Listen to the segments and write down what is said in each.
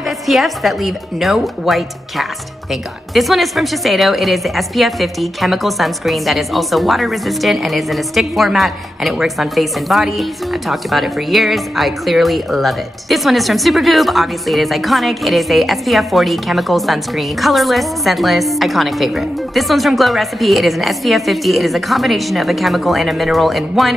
five SPFs that leave no white cast. Thank God. This one is from Shiseido. It is the SPF 50 chemical sunscreen that is also water resistant and is in a stick format and it works on face and body. I've talked about it for years. I clearly love it. This one is from Supergoop. Obviously, it is iconic. It is a SPF 40 chemical sunscreen, colorless, scentless, iconic favorite. This one's from Glow Recipe. It is an SPF 50. It is a combination of a chemical and a mineral in one.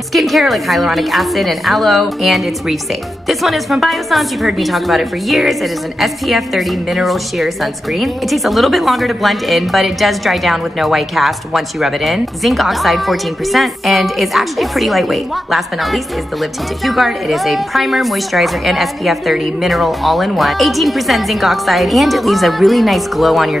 Skincare like hyaluronic acid and aloe, and it's reef safe. This one is from Biossance. You've heard me talk about it for years. It is an SPF 30 mineral sheer sunscreen. It takes a little bit longer to blend in, but it does dry down with no white cast once you rub it in. Zinc oxide 14% and is actually pretty lightweight. Last but not least is the Live Tinted Hue Guard. It is a primer, moisturizer, and SPF 30 mineral all in one. 18% zinc oxide and it leaves a really nice glow on your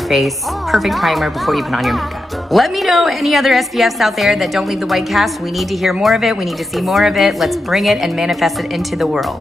face. Perfect primer before you put on your makeup. Let me know any other SPFs out there that don't leave the white cast. We need to hear more of it. We need to see more of it. Let's bring it and manifest it into the world.